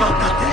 張ったって。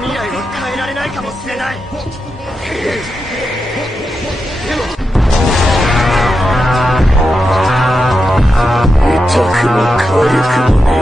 未来は変えられないかもしれない。でも。痛くも痒くもね